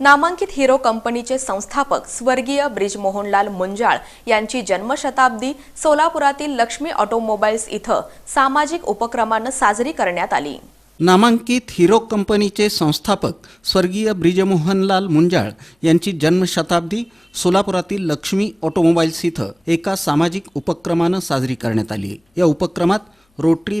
नामांकित हिरो कंपनीचे संस्थापक स्वर्गीय ब्रिजमोहनलाल मुंजाळ यांची जन्मशताब्दी सोलापुरातील लक्ष्मी ऑटोमोबाईल्स इथं सामाजिक उपक्रमानं साजरी करण्यात आली. नामांकित हिरो कंपनीचे संस्थापक स्वर्गीय ब्रिजमोहनलाल मुंजाळ यांची जन्मशताब्दी सोलापुरातील लक्ष्मी ऑटोमोबाईल्स इथं एका सामाजिक उपक्रमानं साजरी करण्यात आली. या उपक्रमात रोटरी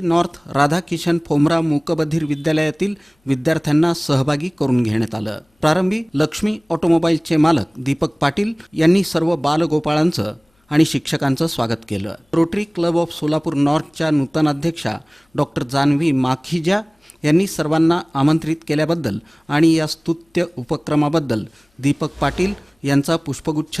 नॉर्थ राधाकिशन फोमरा मूकबधीर विद्यालयातील विद्यार्थ्यांना सहभागी करून घेण्यात आलं. प्रारंभी लक्ष्मी ऑटोमोबाईलचे मालक दीपक पाटील यांनी सर्व बालगोपाळांचं आणि शिक्षकांचं स्वागत केलं. रोटरी क्लब ऑफ सोलापूर नॉर्थच्या नूतन अध्यक्षा डॉक्टर जान्हवी माखीजा यांनी सर्वांना आमंत्रित केल्याबद्दल आणि या स्तुत्य उपक्रमाबद्दल दीपक पाटील यांचा पुष्पगुच्छ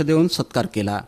देऊन सत्कार केला.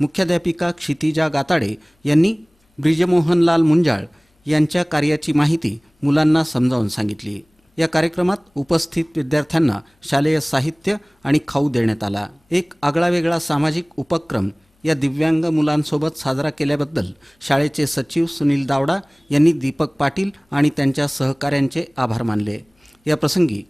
मुख्याध्यापिका क्षितिजा गाताडे यांनी ब्रिजमोहनलाल मुंजाळ यांच्या कार्याची माहिती मुलांना समजावून सांगितली. या कार्यक्रमात उपस्थित विद्यार्थ्यांना शालेय साहित्य आणि खाऊ देण्यात आला. एक आगळावेगळा सामाजिक उपक्रम या दिव्यांग मुलांसोबत साजरा केल्याबद्दल शाळेचे सचिव सुनील दावडा यांनी दीपक पाटील आणि त्यांच्या सहकाऱ्यांचे आभार मानले. या प्रसंगी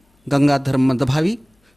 गंगाधर मदभावी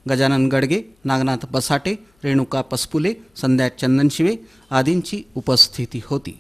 गजानन गडगे नागनाथ बसाटे रेणुका पसपुले संध्या चंदनशिवे आदींची उपस्थिती होती.